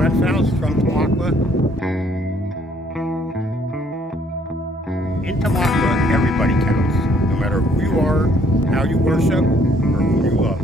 From Tamaqua. In Tamaqua, everybody counts, no matter who you are, how you worship, or who you love.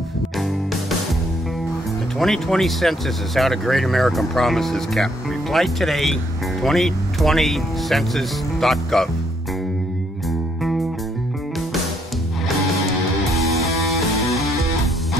The 2020 census is how the Great American Promise is kept. Reply today, 2020census.gov.